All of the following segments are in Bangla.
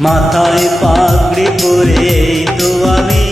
মাথায় পাগড়ি পরে তো আমি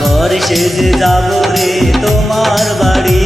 ঘর যে যাব রে তোমার বাড়ি।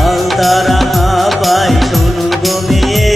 আলতারা না পাই শোনু গমিয়ে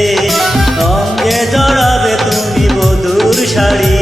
অঙ্গে জড়াবে তুমি বধুর শাড়ি।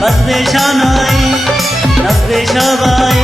বাসবে সানাই নাচবে সবাই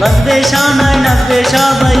বাসবে সানাই নাচবে সবাই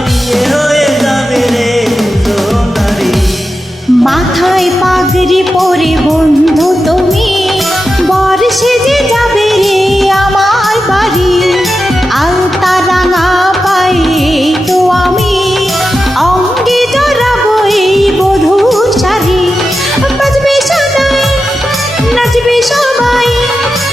নাচবে সবাই,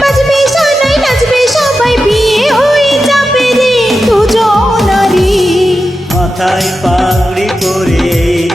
বাজবে সবাই নাচবে সবাই, বিয়ে ওই চাপে রে দুজনারি মাথায় পাগড়ি করে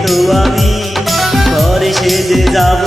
তো আমি, ঘরে সেজে যাব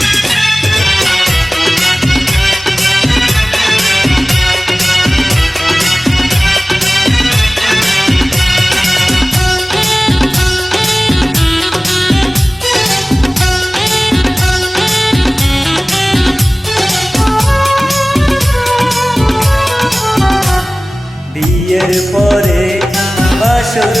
আসল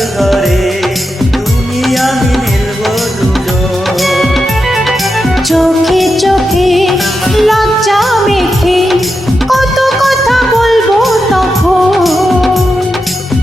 তুমি আমি মিলব চোখে চোখে লজ্জা মেখে কত কথা বলব তখন।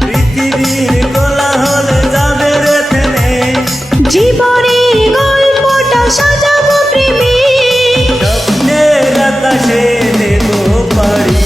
পৃথিবীর কোলাহল যাবে রেখে জীবনের গল্পটা সাজাবো প্রেমী। দেবো পারি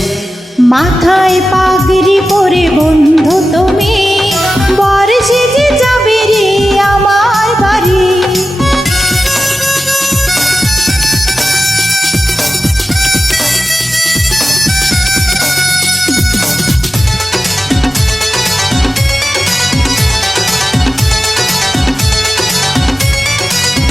মাথায় পাগড়ি পরে বন্ধু তুমি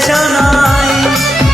সবাই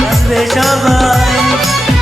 নাচবে সবাই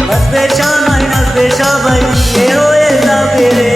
নাচবে সবাই নাচবে সবাই এ হয়ে যাবে রে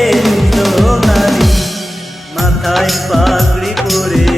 মাথায় পাগড়ি পরে